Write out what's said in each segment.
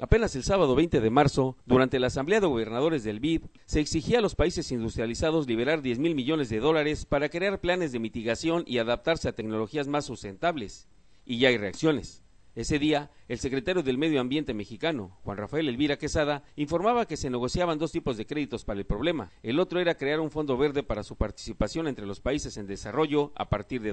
Apenas el sábado 20 de marzo, durante la Asamblea de Gobernadores del BID, se exigía a los países industrializados liberar 10 mil millones de dólares para crear planes de mitigación y adaptarse a tecnologías más sustentables. Y ya hay reacciones. Ese día, el secretario del Medio Ambiente mexicano, Juan Rafael Elvira Quesada, informaba que se negociaban dos tipos de créditos para el problema. El otro era crear un fondo verde para su participación entre los países en desarrollo a partir de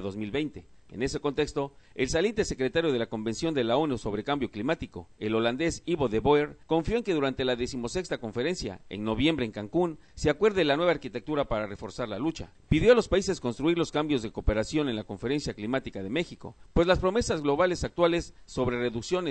2020. En ese contexto, el saliente secretario de la Convención de la ONU sobre Cambio Climático, el holandés Ivo de Boer, confió en que durante la decimosexta conferencia, en noviembre en Cancún, se acuerde la nueva arquitectura para reforzar la lucha. Pidió a los países construir los cambios de cooperación en la Conferencia Climática de México, pues las promesas globales actuales sobre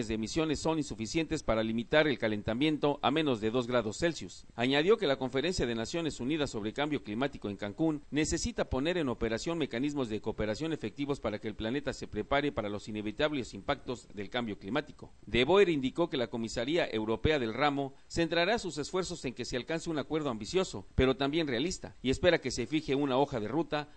de emisiones son insuficientes para limitar el calentamiento a menos de 2 grados Celsius. Añadió que la Conferencia de Naciones Unidas sobre Cambio Climático en Cancún necesita poner en operación mecanismos de cooperación efectivos para que el planeta se prepare para los inevitables impactos del cambio climático. De Boer indicó que la Comisaría Europea del Ramo centrará sus esfuerzos en que se alcance un acuerdo ambicioso, pero también realista, y espera que se fije una hoja de ruta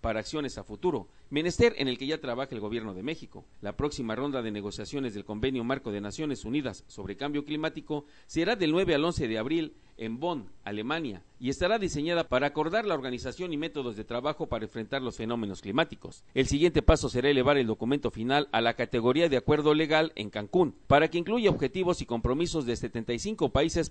para acciones a futuro, menester en el que ya trabaja el Gobierno de México. La próxima ronda de negociaciones del Convenio Marco de Naciones Unidas sobre Cambio Climático será del 9 al 11 de abril en Bonn, Alemania, y estará diseñada para acordar la organización y métodos de trabajo para enfrentar los fenómenos climáticos. El siguiente paso será elevar el documento final a la categoría de acuerdo legal en Cancún, para que incluya objetivos y compromisos de 75 países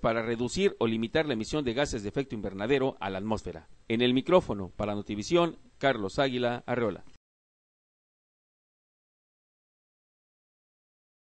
para reducir o limitar la emisión de gases de efecto invernadero a la atmósfera. En el micrófono para Notivisión, Carlos Águila Arreola.